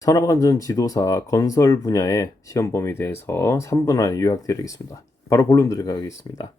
산업안전 지도사 건설 분야의 시험 범위에 대해서 3분 안에 요약드리겠습니다. 바로 본론 들어가겠습니다.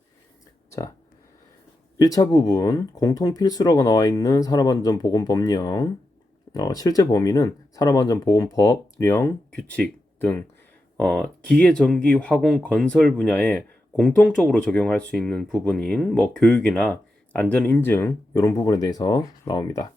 자, 1차 부분 공통 필수라고 나와 있는 산업안전 보건법령 어, 실제 범위는 산업안전 보건법령 규칙 등 어, 기계, 전기, 화공, 건설 분야에 공통적으로 적용할 수 있는 부분인 뭐 교육이나 안전 인증 이런 부분에 대해서 나옵니다.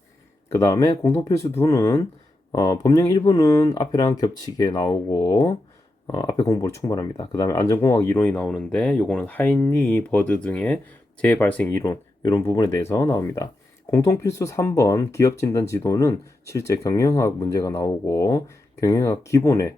그 다음에 공통 필수 2는 어, 법령 일부는 앞에랑 겹치게 나오고 어, 앞에 공부로 충분합니다. 그 다음에 안전공학 이론이 나오는데 요거는 하이니, 버드 등의 재발생 이론 이런 부분에 대해서 나옵니다. 공통 필수 3번 기업 진단 지도는 실제 경영학 문제가 나오고 경영학 기본에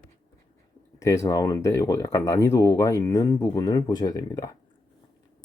대해서 나오는데 이거 약간 난이도가 있는 부분을 보셔야 됩니다.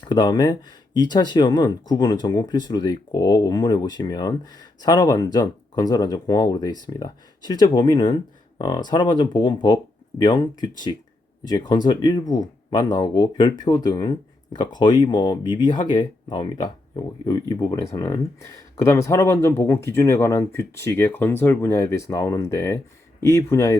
그 다음에 2차 시험은 구분은 전공 필수로 되어 있고 원문에 보시면 산업안전, 건설안전공학으로 되어 있습니다. 실제 범위는 어, 산업안전보건법 령 규칙, 이제 건설 일부만 나오고 별표 등 그러니까 거의 뭐 미비하게 나옵니다. 요, 요, 이 부분에서는 그 다음에 산업안전보건 기준에 관한 규칙의 건설 분야에 대해서 나오는데 이 분야에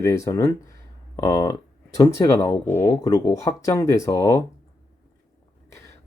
대해서는 어, 전체가 나오고 그리고 확장돼서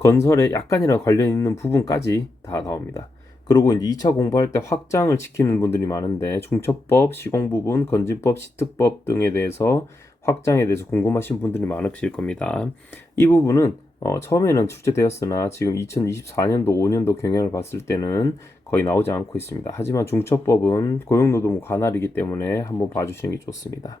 건설에 약간이라도 관련 있는 부분까지 다 나옵니다. 그리고 이제 2차 공부할 때 확장을 시키는 분들이 많은데 중첩법, 시공 부분, 건진법, 시특법 등에 대해서 확장에 대해서 궁금하신 분들이 많으실 겁니다. 이 부분은 어, 처음에는 출제되었으나 지금 2024년도 5년도 경향을 봤을 때는 거의 나오지 않고 있습니다. 하지만 중첩법은 고용노동부 관할이기 때문에 한번 봐주시는 게 좋습니다.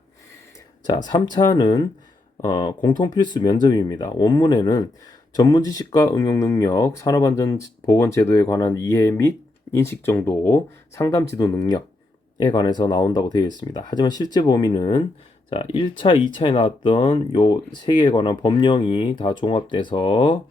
자, 3차는 어, 공통필수 면접입니다. 원문에는 전문 지식과 응용 능력, 산업안전보건제도에 관한 이해 및 인식 정도, 상담 지도 능력에 관해서 나온다고 되어 있습니다. 하지만 실제 범위는 자, 1차, 2차에 나왔던 요 세 개에 관한 법령이 다 종합돼서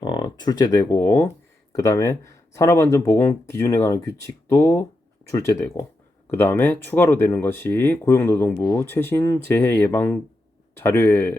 어, 출제되고 그 다음에 산업안전보건 기준에 관한 규칙도 출제되고 그 다음에 추가로 되는 것이 고용노동부 최신 재해 예방 자료에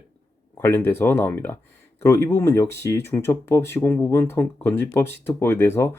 관련돼서 나옵니다. 그리고 이 부분 역시 중첩법, 시공부분, 건지법, 시특법에 대해서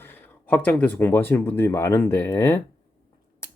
확장돼서 공부하시는 분들이 많은데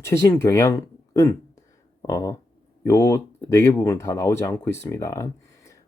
최신 경향은 어, 요 네 개 부분은 다 나오지 않고 있습니다.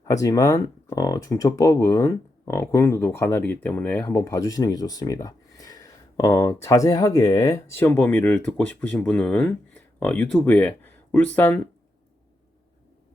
하지만 어, 중첩법은 어, 고용노동 관할이기 때문에 한번 봐주시는 게 좋습니다. 어, 자세하게 시험 범위를 듣고 싶으신 분은 어, 유튜브에 울산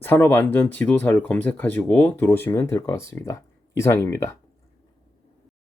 산업안전 지도사를 검색하시고 들어오시면 될 것 같습니다. 이상입니다.